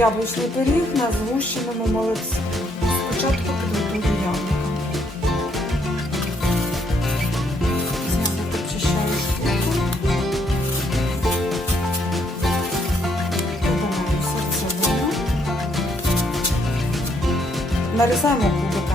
Яблучний пиріг на згущеному молоці. Спочатку підготую яблука. З яблук очищаю шкірку. Додаємо серцевину. Нарізаємо кубиками.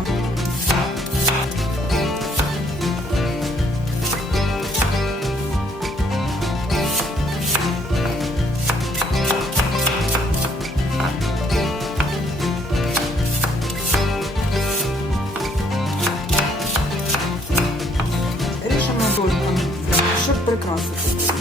Прикрасити.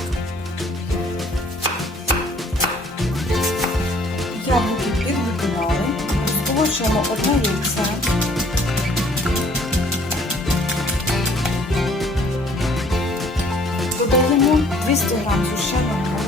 Яблуки підготували. Сполошуємо одне яйце. Додаємо 200 г зущеного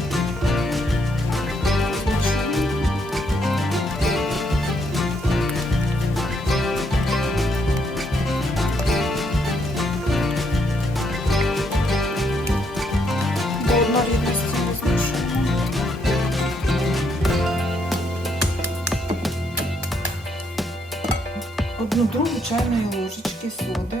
Одну другу чайної ложечки соди,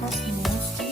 космосу.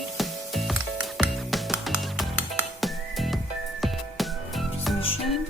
Розмішуємо.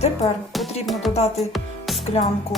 Тепер потрібно додати склянку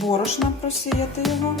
борошна, просіяти його.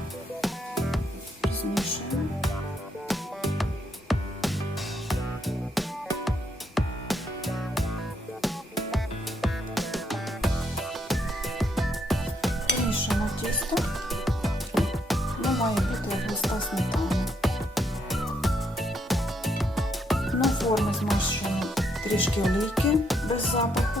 Форми змащуємо трішки олійки без запаху.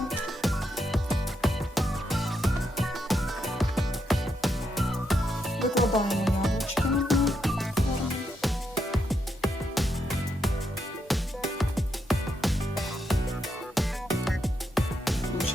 Викладаємо яблучки на дно форми.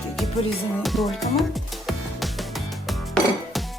Які порізані дольками.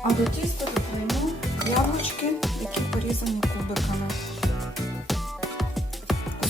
А до тіста додаємо яблучки, які порізані кубиками.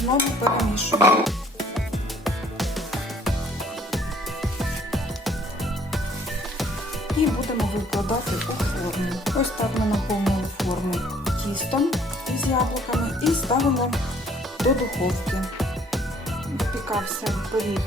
Знову перемішуємо. І будемо викладати у форму. Ось так ми наповнили форму тістом із яблуками і ставимо до духовки. Впікався пиріг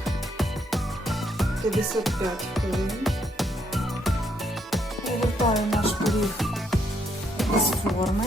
55 хвилин. Повертаю наш пиріг з форми.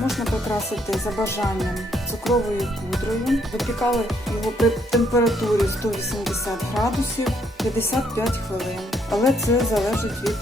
Можна покрасити за бажанням цукровою пудрою. Випікали його при температурі 180 градусів 55 хвилин. Але це залежить від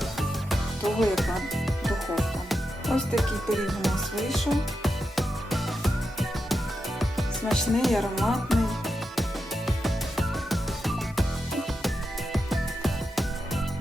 того, яка духовка. Ось такий пиріг у нас вийшов. Смачний, ароматний.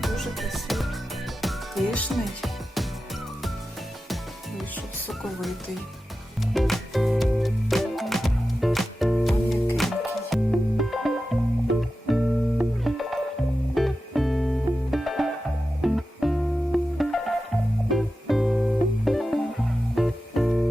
Дуже красивий, пишний. Вийшов соковитий.